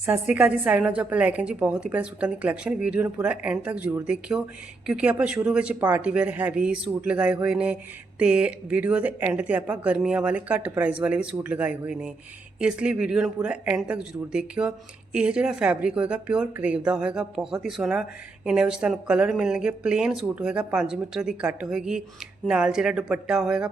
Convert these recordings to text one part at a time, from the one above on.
ਸਤਿ ਸ਼੍ਰੀ ਅਕਾਲ ਜੀ ਸਾਰਿਆਂ ਨੂੰ। ਅੱਜ ਆਪਾਂ ਲੈ ਕੇ ਜੀ ਬਹੁਤ ਹੀ ਪਿਆਰੇ ਸੂਟਾਂ ਦੀ ਕਲੈਕਸ਼ਨ ਵੀਡੀਓ ਨੂੰ ਪੂਰਾ ਐਂਡ ਤੱਕ ਜ਼ਰੂਰ ਦੇਖਿਓ, ਕਿਉਂਕਿ ਆਪਾਂ ਸ਼ੁਰੂ ਵਿੱਚ ਪਾਰਟੀ ਵੇਅਰ ਹੈਵੀ ਸੂਟ ਲਗਾਏ ਹੋਏ ਨੇ ਤੇ ਵੀਡੀਓ ਦੇ ਐਂਡ ਤੇ ਆਪਾਂ ਗਰਮੀਆਂ ਵਾਲੇ ਘੱਟ ਪ੍ਰਾਈਸ ਵਾਲੇ ਵੀ ਸੂਟ ਲਗਾਏ ਹੋਏ ਨੇ। ਇਸ ਲਈ ਵੀਡੀਓ ਨੂੰ ਪੂਰਾ ਐਂਡ ਤੱਕ ਜ਼ਰੂਰ ਦੇਖਿਓ। ਇਹ ਜਿਹੜਾ ਫੈਬਰਿਕ ਹੋਏਗਾ ਪਿਓਰ ਕਰੇਵ ਦਾ ਹੋਏਗਾ, ਬਹੁਤ ਹੀ ਸੋਹਣਾ। ਇਹਨਾਂ ਵਿੱਚ ਤੁਹਾਨੂੰ ਕਲਰ ਮਿਲਣਗੇ ਪਲੇਨ ਸੂਟ ਹੋਏਗਾ 5 ਮੀਟਰ ਦੀ ਕੱਟ ਹੋਏਗੀ। ਨਾਲ ਜਿਹੜਾ ਦੁਪੱਟਾ ਹੋਏਗਾ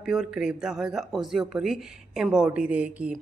ਪਿਓਰ ਕਰੇਵ ਦਾ ਹੋਏਗਾ ਉਸ ਦੇ ਉੱਪਰ ਵੀ ਐਮਬੋਡੀ ਰਹੇਗੀ।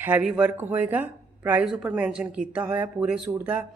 ਹੈਵੀ ਵਰਕ ਹੋਏਗਾ। ਪ੍ਰਾਈਸ ਉੱਪਰ ਮੈਂਸ਼ਨ ਕੀਤਾ ਹੋਇਆ ਪੂਰੇ ਸੂਟ ਦਾ।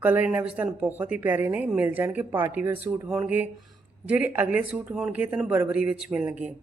ਕਲਰ ਇਹਨਾਂ ਵਿੱਚ ਤੁਹਾਨੂੰ ਬਹੁਤ ਹੀ ਪਿਆਰੇ ਨੇ। ਮਿਲ ਜਾਣਗੇ ਪਾਰਟੀ ਵੇਅਰ ਸੂਟ ਹੋਣਗੇ। ਜਿਹੜੇ ਅਗਲੇ ਸੂਟ ਹੋਣਗੇ, ਤੁਹਾਨੂੰ ਬਰਬਰੀ ਵਿੱਚ ਮਿਲਣਗੇ।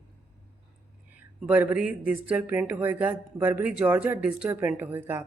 ਬਰਬਰੀ ਡਿਜੀਟਲ ਪ੍ਰਿੰਟ ਹੋਏਗਾ, ਬਰਬਰੀ ਜਾਰਜਾ ਡਿਜੀਟਲ ਪ੍ਰਿੰਟ ਹੋਏਗਾ।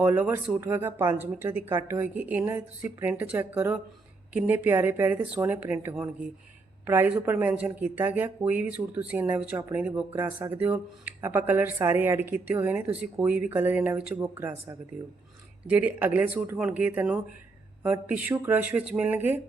올 ਓਵਰ ਸੂਟ ਹੋਏਗਾ 5 ਮੀਟਰ ਦੀ ਕੱਟ ਹੋਏਗੀ। ਇਹਨਾਂ ਦੇ ਤੁਸੀਂ ਪ੍ਰਿੰਟ ਚੈੱਕ ਕਰੋ, ਕਿੰਨੇ ਪਿਆਰੇ ਪਿਆਰੇ ਤੇ ਸੋਹਣੇ ਪ੍ਰਿੰਟ ਹੋਣਗੇ। ਪ੍ਰਾਈਸ ਉੱਪਰ ਮੈਂਸ਼ਨ ਕੀਤਾ ਗਿਆ, ਕੋਈ ਵੀ ਸੂਟ ਤੁਸੀਂ ਇਹਨਾਂ ਵਿੱਚੋਂ ਆਪਣੇ ਲਈ ਬੁੱਕ ਕਰਾ ਸਕਦੇ ਹੋ। ਆਪਾਂ ਕਲਰ ਸਾਰੇ ਐਡ ਕੀਤੇ ਹੋਏ ਨੇ, ਤੁਸੀਂ ਕੋਈ ਵੀ ਕਲਰ ਇਹਨਾਂ ਵਿੱਚੋਂ ਬੁੱਕ ਕਰਾ ਸਕਦੇ ਹੋ। ਜਿਹੜੇ ਅਗਲੇ ਸੂਟ ਹੋਣਗੇ, ਤੁਹਾਨੂੰ ਟਿਸ਼ੂ ਕ੍ਰਸ਼ ਵਿੱਚ ਮਿਲਣਗੇ।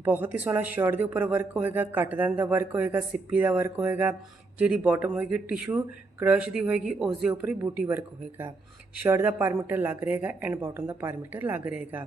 ਬਹੁਤ ਹੀ ਸੋਹਣਾ ਸ਼ਰਟ ਦੇ ਉੱਪਰ ਵਰਕ ਹੋਏਗਾ ਕੱਟਦਾਨ ਦਾ ਵਰਕ ਹੋਏਗਾ, ਸਿੱਪੀ ਦਾ ਵਰਕ ਹੋਏਗਾ, ਜਿਹੜੀ ਬਾਟਮ ਹੋਏਗੀ ਟਿਸ਼ੂ ਕ੍ਰਸ਼ ਦੀ ਹੋਏਗੀ ਉਸ ਦੇ ਉੱਪਰ ਹੀ ਬੂਟੀ ਵਰਕ ਹੋਏਗਾ। ਸ਼ਰਟ ਦਾ ਪਰ ਮੀਟਰ ਲੱਗ ਰਹੇਗਾ ਐਂਡ ਬਾਟਮ ਦਾ ਪਰ ਮੀਟਰ ਲੱਗ ਰਹੇਗਾ।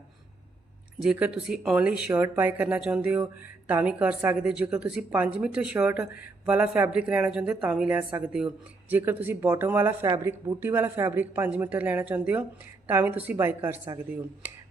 ਜੇਕਰ ਤੁਸੀਂ ਓਨਲੀ ਸ਼ਰਟ ਬਾਈ ਕਰਨਾ ਚਾਹੁੰਦੇ ਹੋ, ਤਾਂ ਵੀ ਕਰ ਸਕਦੇ ਹੋ। ਜੇਕਰ ਤੁਸੀਂ 5 ਮੀਟਰ ਸ਼ਰਟ ਵਾਲਾ ਫੈਬਰਿਕ ਲੈਣਾ ਚਾਹੁੰਦੇ ਹੋ, ਤਾਂ ਵੀ ਲੈ ਸਕਦੇ ਹੋ। ਜੇਕਰ ਤੁਸੀਂ ਬਾਟਮ ਵਾਲਾ ਫੈਬਰਿਕ ਬੂਟੀ ਵਾਲਾ ਫੈਬਰਿਕ 5 ਮੀਟਰ ਲੈਣਾ ਚਾਹੁੰਦੇ ਹੋ, ਤਾਂ ਵੀ ਤੁਸੀਂ ਬਾਈ ਕਰ ਸਕਦੇ ਹੋ।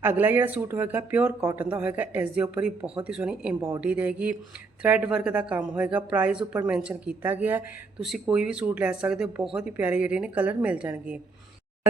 ਅਗਲਾ ਜਿਹੜਾ ਸੂਟ ਹੋਏਗਾ ਪਿਓਰ ਕਾਟਨ ਦਾ ਹੋਏਗਾ। ਇਸ ਦੇ ਉੱਪਰ ਹੀ ਬਹੁਤ ਹੀ ਸੋਹਣੀ ਐਮਬੋਡੀ ਰਹੇਗੀ। ਥ੍ਰੈਡ ਵਰਕ ਦਾ ਕੰਮ ਹੋਏਗਾ। ਪ੍ਰਾਈਸ ਉੱਪਰ ਮੈਂਸ਼ਨ ਕੀਤਾ ਗਿਆ ਤੁਸੀਂ ਕੋਈ ਵੀ ਸੂਟ ਲੈ ਸਕਦੇ ਹੋ। ਬਹੁਤ ਹੀ ਪਿਆਰੇ ਜਿਹੜੇ ਨੇ ਕਲਰ ਮਿਲ ਜਾਣਗੇ।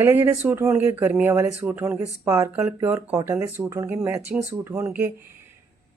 ਅਗਲੇ ਜਿਹੜੇ ਸੂਟ ਹੋਣਗੇ, ਗਰਮੀਆਂ ਵਾਲੇ ਸੂਟ ਹੋਣਗੇ ਸਪਾਰਕਲ ਪਿਓਰ ਕਾਟਨ ਦੇ ਸੂਟ ਹੋਣਗੇ ਮੈਚਿੰਗ ਸੂਟ ਹੋਣਗੇ,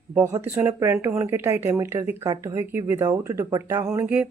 ਬਹੁਤ ਹੀ ਸੋਹਣੇ ਪ੍ਰਿੰਟ ਹੋਣਗੇ 2.5 ਮੀਟਰ ਦੀ ਕੱਟ ਹੋਏਗੀ ਵਿਦਆਊਟ ਦੁਪੱਟਾ ਹੋਣਗੇ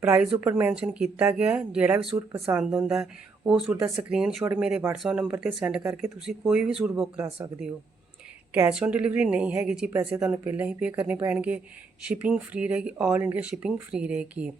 ਪ੍ਰਾਈਸ ਉੱਪਰ ਮੈਂਸ਼ਨ ਕੀਤਾ ਗਿਆ, ਜਿਹੜਾ ਵੀ ਸੂਟ ਪਸੰਦ ਹੁੰਦਾ ਉਹ ਸੂਟ ਦਾ ਸਕਰੀਨਸ਼ਾਟ ਮੇਰੇ WhatsApp ਨੰਬਰ ਤੇ ਸੈਂਡ ਕਰਕੇ ਤੁਸੀਂ ਕੋਈ ਵੀ ਸੂਟ ਬੁੱਕ ਕਰਾ ਸਕਦੇ ਹੋ। ਕੈਸ਼ ਔਨ ਡਿਲੀਵਰੀ ਨਹੀਂ ਹੈਗੀ ਜੀ, ਪੈਸੇ ਤੁਹਾਨੂੰ ਪਹਿਲਾਂ ਹੀ ਪੇ ਕਰਨੇ ਪੈਣਗੇ ਸ਼ਿਪਿੰਗ ਫ੍ਰੀ ਰਹੇਗੀ 올 ਇੰਡੀਆ ਸ਼ਿਪਿੰਗ ਫ੍ਰੀ ਰਹੇਗੀ।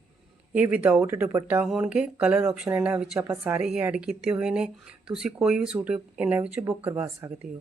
ਇਹ ਵਿਦਆਊਟ ਦੁਪੱਟਾ ਹੋਣਗੇ। ਕਲਰ ਆਪਸ਼ਨ ਇਹਨਾਂ ਵਿੱਚ ਆਪਾਂ ਸਾਰੇ ਹੀ ਐਡ ਕੀਤੇ ਹੋਏ ਨੇ। ਤੁਸੀਂ ਕੋਈ ਵੀ ਸੂਟ ਇਹਨਾਂ ਵਿੱਚ ਬੁੱਕ ਕਰਵਾ ਸਕਦੇ ਹੋ।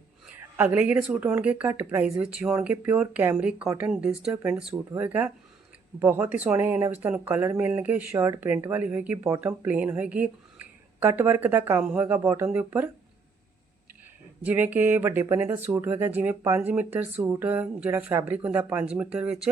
ਅਗਲੇ ਜਿਹੜੇ ਸੂਟ ਹੋਣਗੇ, ਘੱਟ ਪ੍ਰਾਈਸ ਵਿੱਚ ਹੀ ਹੋਣਗੇ। Pure cambric cotton digital print suit ਹੋਏਗਾ। ਬਹੁਤ ਹੀ ਸੋਹਣੇ ਇਹਨਾਂ ਵਿੱਚ ਤੁਹਾਨੂੰ ਕਲਰ ਮਿਲਣਗੇ। ਸ਼ਰਟ ਪ੍ਰਿੰਟ ਵਾਲੀ ਹੋਏਗੀ ਬਾਟਮ ਪਲੇਨ ਹੋਏਗੀ। ਕੱਟ ਵਰਕ ਦਾ ਕੰਮ ਹੋਏਗਾ ਬਾਟਮ ਦੇ ਉੱਪਰ। ਜਿਵੇਂ ਕਿ ਵੱਡੇ ਪੰਨੇ ਦਾ ਸੂਟ ਹੋਏਗਾ, ਜਿਵੇਂ 5 ਮੀਟਰ ਸੂਟ, ਜਿਹੜਾ ਫੈਬਰਿਕ ਹੁੰਦਾ 5 ਮੀਟਰ ਵਿੱਚ,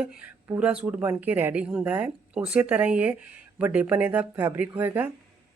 ਪੂਰਾ ਸੂਟ ਬਣ ਕੇ ਰੈਡੀ ਹੁੰਦਾ ਹੈ। ਉਸੇ ਤਰ੍ਹਾਂ ਹੀ ਇਹ ਵੱਡੇ ਪੰਨੇ ਦਾ ਫੈਬਰਿਕ ਹੋਏਗਾ,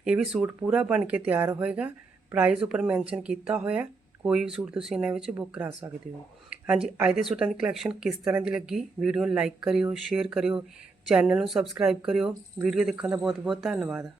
ਇਹ ਵੀ ਸੂਟ ਪੂਰਾ ਬਣ ਕੇ ਤਿਆਰ ਹੋਏਗਾ। ਪ੍ਰਾਈਸ ਉੱਪਰ ਮੈਂਸ਼ਨ ਕੀਤਾ ਹੋਇਆ, ਕੋਈ ਵੀ ਸੂਟ ਤੁਸੀਂ ਇਹਨਾਂ ਵਿੱਚ ਬੁੱਕ ਕਰਾ ਸਕਦੇ ਹੋ। ਹਾਂਜੀ, ਅੱਜ ਦੇ ਸੂਟਾਂ ਦੀ ਕਲੈਕਸ਼ਨ ਕਿਸ ਤਰ੍ਹਾਂ ਦੀ ਲੱਗੀ? ਵੀਡੀਓ ਨੂੰ ਲਾਈਕ ਕਰਿਓ ਸ਼ੇਅਰ ਕਰਿਓ ਚੈਨਲ ਨੂੰ ਸਬਸਕ੍ਰਾਈਬ ਕਰਿਓ। ਵੀਡੀਓ ਦੇਖਣ ਦਾ ਬਹੁਤ ਬਹੁਤ ਧੰਨਵਾਦ।